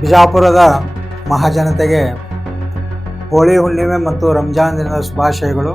ಬಿಜಾಪುರದ ಮಹಾಜನತೆಗೆ ಹೋಳಿ ಹುಣ್ಣಿಮೆ ಮತ್ತು ರಂಜಾನ್ ದಿನದ ಶುಭಾಶಯಗಳು.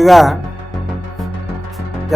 ಈಗ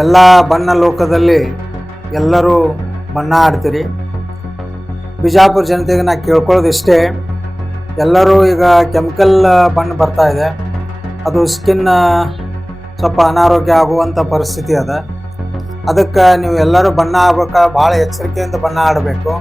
ಎಲ್ಲ ಬಣ್ಣ ಲೋಕದಲ್ಲಿ ಎಲ್ಲರೂ ಬಣ್ಣ ಆಡ್ತೀರಿ. ಬಿಜಾಪುರ ಜನತೆಗೆ ನಾ ಕೇಳ್ಕೊಳ್ಳೋದಿಷ್ಟೇ, ಎಲ್ಲರೂ ಈಗ ಕೆಮಿಕಲ್ ಬಣ್ಣ ಬರ್ತಾ ಇದೆ. ಅದು ಸ್ಕಿನ್ ಸ್ವಲ್ಪ ಅನಾರೋಗ್ಯ ಆಗುವಂಥ ಪರಿಸ್ಥಿತಿ ಅದ. ಅದಕ್ಕೆ ನೀವು ಎಲ್ಲರೂ ಬಣ್ಣ ಆಗ್ಬೇಕಾ? ಭಾಳ ಎಚ್ಚರಿಕೆಯಿಂದ ಬಣ್ಣ ಆಡಬೇಕು.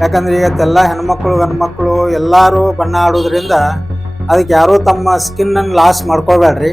ಯಾಕಂದ್ರೆ ಇವತ್ತೆಲ್ಲ ಹೆಣ್ಮಕ್ಳು, ಗಂಡ್ಮಕ್ಳು ಎಲ್ಲರೂ ಬಣ್ಣ ಆಡೋದ್ರಿಂದ ಅದಕ್ಕೆ ಯಾರೂ ತಮ್ಮ ಸ್ಕಿನ್ನನ್ನು ಲಾಸ್ ಮಾಡ್ಕೋಬೇಡ್ರಿ.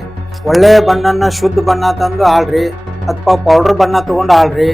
ಒಳ್ಳೆಯ ಬಣ್ಣನ ಶುದ್ಧ ಬಣ್ಣ ತಂದು ಆಡ್ರಿ. ಅಥವಾ ಪೌಡ್ರ್ ಬಣ್ಣ ತೊಗೊಂಡು ಆಡ್ರಿ.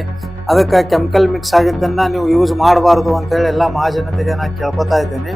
ಅದಕ್ಕೆ ಕೆಮಿಕಲ್ ಮಿಕ್ಸ್ ಆಗಿದ್ದನ್ನು ನೀವು ಯೂಸ್ ಮಾಡಬಾರ್ದು ಅಂತೇಳಿ ಎಲ್ಲ ಮಹಾಜನತೆಗೆ ನಾನು ಕೇಳ್ಕೊತಾ ಇದ್ದೀನಿ.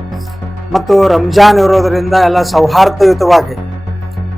ಮತ್ತು ರಂಜಾನ್ ಇರೋದರಿಂದ ಎಲ್ಲ ಸೌಹಾರ್ದಯುತವಾಗಿ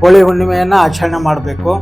ಹೋಳಿ ಹುಣ್ಣಿಮೆಯನ್ನು ಆಚರಣೆ ಮಾಡಬೇಕು.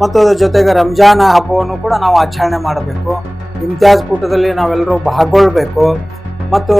ಮತ್ತು ಅದ್ರ ಜೊತೆಗೆ ರಂಜಾನ್ ಹಬ್ಬವನ್ನು ಕೂಡ ನಾವು ಆಚರಣೆ ಮಾಡಬೇಕು. ಇಮ್ತಿಯಾಜ್ ಕೂಟದಲ್ಲಿ ನಾವೆಲ್ಲರೂ ಭಾಗಗೊಳ್ಬೇಕು ಮತ್ತು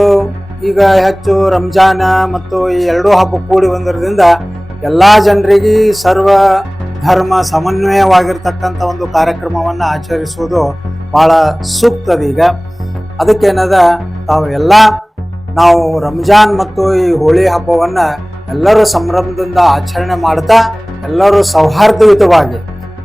ಈಗ ಹೆಚ್ಚು ರಂಜಾನ ಮತ್ತು ಈ ಎರಡೂ ಹಬ್ಬ ಕೂಡಿ ಬಂದಿರೋದ್ರಿಂದ ಎಲ್ಲ ಜನರಿಗೆ ಸರ್ವ ಧರ್ಮ ಸಮನ್ವಯವಾಗಿರ್ತಕ್ಕಂಥ ಒಂದು ಕಾರ್ಯಕ್ರಮವನ್ನು ಆಚರಿಸುವುದು ಭಾಳ ಸೂಕ್ತದೀಗ ಅದಕ್ಕೇನದ ತಾವು ಎಲ್ಲ ನಾವು ರಂಜಾನ್ ಮತ್ತು ಈ ಹೋಳಿ ಹಬ್ಬವನ್ನು ಎಲ್ಲರೂ ಸಂಭ್ರಮದಿಂದ ಆಚರಣೆ ಮಾಡ್ತಾ ಎಲ್ಲರೂ ಸೌಹಾರ್ದಯುತವಾಗಿ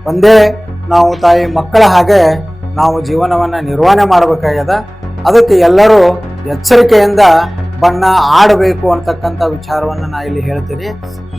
ಒಂದೇ ನಾವು ತಾಯಿ ಮಕ್ಕಳ ಹಾಗೆ ನಾವು ಜೀವನವನ್ನು ನಿರ್ವಹಣೆ ಮಾಡಬೇಕಾಗ್ಯದ. ಅದಕ್ಕೆ ಎಲ್ಲರೂ ಎಚ್ಚರಿಕೆಯಿಂದ ಬಣ್ಣ ಆಡಬೇಕು ಅಂತಕ್ಕಂಥ ವಿಚಾರವನ್ನು ನಾ ಇಲ್ಲಿ ಹೇಳ್ತೀನಿ.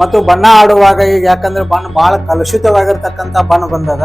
ಮತ್ತು ಬಣ್ಣ ಆಡುವಾಗ ಈಗ ಯಾಕಂದ್ರೆ ಬಣ್ಣ ಭಾಳ ಕಲುಷಿತವಾಗಿರ್ತಕ್ಕಂಥ ಬಣ್ಣ ಬಂದದ.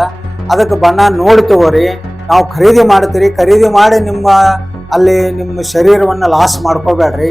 ಅದಕ್ಕೆ ಬಣ್ಣ ನೋಡಿ ತಗೋರಿ. ನಾವು ಖರೀದಿ ಮಾಡ್ತೀರಿ. ಖರೀದಿ ಮಾಡಿ ನಿಮ್ಮ ಅಲ್ಲಿ ನಿಮ್ಮ ಶರೀರವನ್ನು ಲಾಸ್ ಮಾಡ್ಕೋಬೇಡ್ರಿ.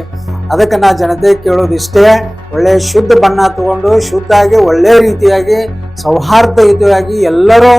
ಅದಕ್ಕೆ ನಾ ಜನತೆ ಕೇಳೋದು ಇಷ್ಟೇ. ಒಳ್ಳೆಯ ಶುದ್ಧ ಬಣ್ಣ ತಗೊಂಡು ಶುದ್ಧಾಗಿ ಒಳ್ಳೆಯ ರೀತಿಯಾಗಿ ಸೌಹಾರ್ದಯುತವಾಗಿ ಎಲ್ಲರೂ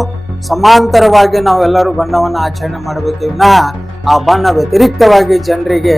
ಸಮಾಂತರವಾಗಿ ನಾವೆಲ್ಲರೂ ಬಣ್ಣವನ್ನು ಆಚರಣೆ ಮಾಡಬೇಕು. ಆ ಬಣ್ಣ ವ್ಯತಿರಿಕ್ತವಾಗಿ ಜನರಿಗೆ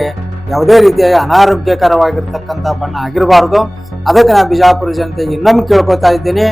ಯಾವುದೇ ರೀತಿಯ ಅನಾರೋಗ್ಯಕರವಾಗಿರ್ತಕ್ಕಂಥ ಬಣ್ಣ ಆಗಿರಬಾರ್ದು. ಅದಕ್ಕೆ ನಾ ಬಿಜಾಪುರ ಜನತೆಗೆ ಇನ್ನೊಮ್ಮೆ ಕೇಳ್ಕೊತಾ ಇದ್ದೀನಿ.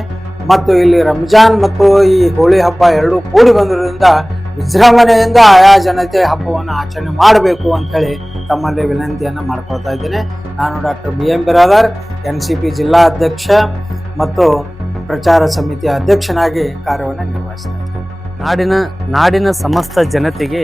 ಮತ್ತು ಇಲ್ಲಿ ರಂಜಾನ್ ಮತ್ತು ಈ ಹೋಳಿ ಹಬ್ಬ ಎರಡೂ ಕೂಡಿ ಬಂದಿರೋದ್ರಿಂದ ವಿಜೃಂಭಣೆಯಿಂದ ಆಯಾ ಜನತೆ ಹಬ್ಬವನ್ನು ಆಚರಣೆ ಮಾಡಬೇಕು ಅಂತೇಳಿ ತಮ್ಮಲ್ಲಿ ವಿನಂತಿಯನ್ನು ಮಾಡ್ಕೊಳ್ತಾ ಇದ್ದೇನೆ. ನಾನು doctor B M Biradar, N C P ಜಿಲ್ಲಾ ಅಧ್ಯಕ್ಷ ಮತ್ತು ಪ್ರಚಾರ ಸಮಿತಿಯ ಅಧ್ಯಕ್ಷನಾಗಿ ಕಾರ್ಯವನ್ನು ನಿರ್ವಹಿಸ್ತಾ ನಾಡಿನ ನಾಡಿನ ಸಮಸ್ತ ಜನತೆಗೆ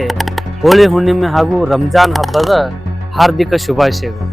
ಹೋಳಿ ಹುಣ್ಣಿಮೆ ಹಾಗೂ ರಂಜಾನ್ ಹಬ್ಬದ ಹಾರ್ದಿಕ ಶುಭಾಶಯಗಳು.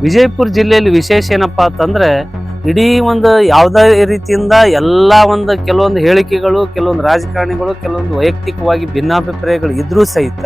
ವಿಜಯಪುರ ಜಿಲ್ಲೆಯಲ್ಲಿ ವಿಶೇಷ ಏನಪ್ಪಾ ಅಂತಂದ್ರೆ ಇಡೀ ಒಂದು ಯಾವುದೇ ರೀತಿಯಿಂದ ಎಲ್ಲ ಒಂದು ಕೆಲವೊಂದು ಹೇಳಿಕೆಗಳು, ಕೆಲವೊಂದು ರಾಜಕಾರಣಿಗಳು, ಕೆಲವೊಂದು ವೈಯಕ್ತಿಕವಾಗಿ ಭಿನ್ನಾಭಿಪ್ರಾಯಗಳು ಇದ್ರೂ ಸಹಿತ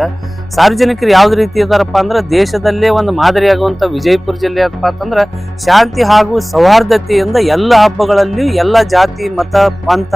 ಸಾರ್ವಜನಿಕರು ಯಾವ್ದು ರೀತಿ ಇದಾರಪ್ಪ ಅಂದ್ರೆ ದೇಶದಲ್ಲೇ ಒಂದು ಮಾದರಿಯಾಗುವಂಥ ವಿಜಯಪುರ ಜಿಲ್ಲೆ ಅಪ್ಪ ಅಂತಂದ್ರೆ ಶಾಂತಿ ಹಾಗೂ ಸೌಹಾರ್ದತೆಯಿಂದ ಎಲ್ಲ ಹಬ್ಬಗಳಲ್ಲಿ ಎಲ್ಲ ಜಾತಿ, ಮತ, ಪಂಥ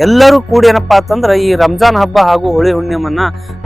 ಎಲ್ಲರೂ ಕೂಡಿ ಏನಪ್ಪ ಅಂತಂದ್ರೆ ಈ ರಂಜಾನ್ ಹಬ್ಬ ಹಾಗೂ ಹೋಳಿ ಹುಣ್ಣಿಮನ್ನ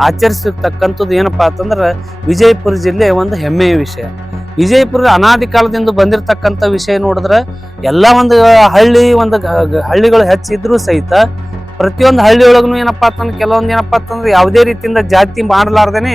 ಆಚರಿಸಿರ್ತಕ್ಕಂಥದ್ದು ಏನಪ್ಪಾ ಅಂತಂದ್ರೆ ವಿಜಯಪುರ ಜಿಲ್ಲೆ ಒಂದು ಹೆಮ್ಮೆಯ ವಿಷಯ. ವಿಜಯಪುರ ಅನಾದಿ ಕಾಲದಿಂದ ಬಂದಿರತಕ್ಕಂಥ ವಿಷಯ ನೋಡಿದ್ರೆ ಎಲ್ಲ ಒಂದು ಹಳ್ಳಿ, ಒಂದು ಹಳ್ಳಿಗಳು ಹೆಚ್ಚಿದ್ರು ಸಹಿತ ಪ್ರತಿಯೊಂದು ಹಳ್ಳಿ ಒಳಗೂ ಏನಪ್ಪಾ ಅಂತಂದ್ರೆ ಕೆಲವೊಂದು ಏನಪ್ಪಾ ಅಂತಂದ್ರೆ ಯಾವುದೇ ರೀತಿಯಿಂದ ಜಾತಿ ಮಾಡಲಾರ್ದೇನೆ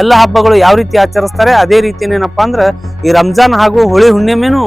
ಎಲ್ಲ ಹಬ್ಬಗಳು ಯಾವ ರೀತಿ ಆಚರಿಸ್ತಾರೆ, ಅದೇ ರೀತಿ ಏನಪ್ಪ ಅಂದ್ರೆ ಈ ರಂಜಾನ್ ಹಾಗೂ ಹೋಳಿ ಹುಣ್ಣಿಮೆನು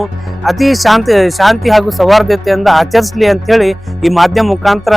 ಅತಿ ಶಾಂತಿ ಶಾಂತಿ ಹಾಗೂ ಸೌಹಾರ್ದತೆಯಿಂದ ಆಚರಿಸ್ಲಿ ಅಂತೇಳಿ ಈ ಮಾಧ್ಯಮ ಮುಖಾಂತರ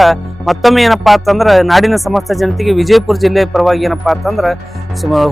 ಮತ್ತೊಮ್ಮೆ ಏನಪ್ಪಾ ಅಂತಂದ್ರೆ ನಾಡಿನ ಸಮಸ್ತ ಜನತೆಗೆ ವಿಜಯಪುರ ಜಿಲ್ಲೆಯ ಪರವಾಗಿ ಏನಪ್ಪಾ ಅಂತಂದ್ರೆ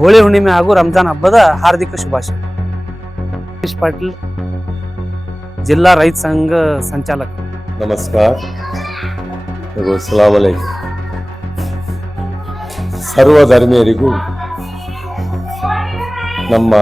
ಹೋಳಿ ಹುಣ್ಣಿಮೆ ಹಾಗೂ ರಂಜಾನ್ ಹಬ್ಬದ ಹಾರ್ದಿಕ ಶುಭಾಶಯ. ಗಿರೀಶ್ ಪಾಟೀಲ್. ಜಿಲ್ಲಾ ರೈತ ಸಂಘ ಸಂಚಾಲಕ. ನಮಸ್ಕಾರ. ಸರ್ವಧರ್ಮಿಯರಿಗೂ ಸರ್ವ ಧರ್ಮೀಯರಿಗೂ ನಮ್ಮ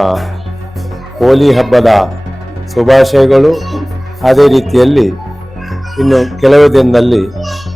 ಹೋಲಿ ಹಬ್ಬದ ಶುಭಾಶಯಗಳು. ಅದೇ ರೀತಿಯಲ್ಲಿ ಇನ್ನು ಕೆಲವೇ ದಿನದಲ್ಲಿ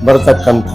ಬರತಕ್ಕಂಥ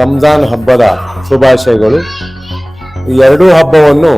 ರಂಜಾನ್ ಹಬ್ಬದ ಶುಭಾಶಯಗಳು. ಈ ಎರಡೂ ಹಬ್ಬವನ್ನು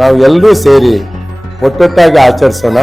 ನಾವು ಎಲ್ಲರೂ ಸೇರಿ ಒಟ್ಟೊಟ್ಟಾಗಿ ಆಚರಿಸೋಣ.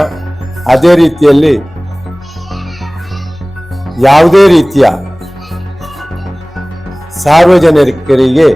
ಅದೇ ರೀತಿಯಲ್ಲಿ ಯಾವುದೇ ರೀತಿಯ ಸಾರ್ವಜನಿಕರಿಗೆ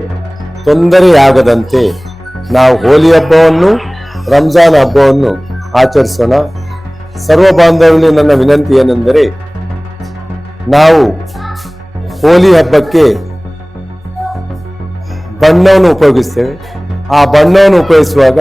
ತೊಂದರೆಯಾಗದಂತೆ ನಾವು ಹೋಲಿ ಹಬ್ಬವನ್ನು, ರಂಜಾನ್ ಹಬ್ಬವನ್ನು ಆಚರಿಸೋಣ. ಸರ್ವ ಬಾಂಧವರಲ್ಲಿ ನನ್ನ ವಿನಂತಿ ಏನೆಂದರೆ, ನಾವು ಹೋಲಿ ಹಬ್ಬಕ್ಕೆ ಬಣ್ಣವನ್ನು ಉಪಯೋಗಿಸ್ತೇವೆ. ಆ ಬಣ್ಣವನ್ನು ಉಪಯೋಗಿಸುವಾಗ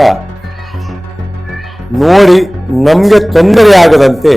ನೋಡಿ ನಮಗೆ ತೊಂದರೆ ಆಗದಂತೆ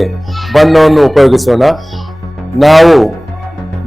ಬಣ್ಣವನ್ನು ಉಪಯೋಗಿಸೋಣ. ನಾವು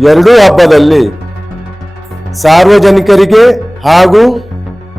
ಎರಡೂ ಹಬ್ಬದಲ್ಲಿ ಸಾರ್ವಜನಿಕರಿಗೆ ಹಾಗೂ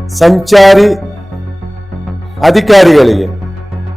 ಸಂಚಾರಿ ಅಧಿಕಾರಿಗಳಿಗೆ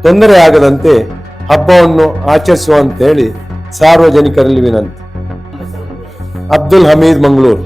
ತೊಂದರೆ ಆಗದಂತೆ ಹಬ್ಬವನ್ನು ಆಚರಿಸುವಂತೇಳಿ ಸಾರ್ವಜನಿಕರಲ್ಲಿ ವಿನಂತಿ. ಅಬ್ದುಲ್ ಹಮೀದ್ ಮಂಗಳೂರು.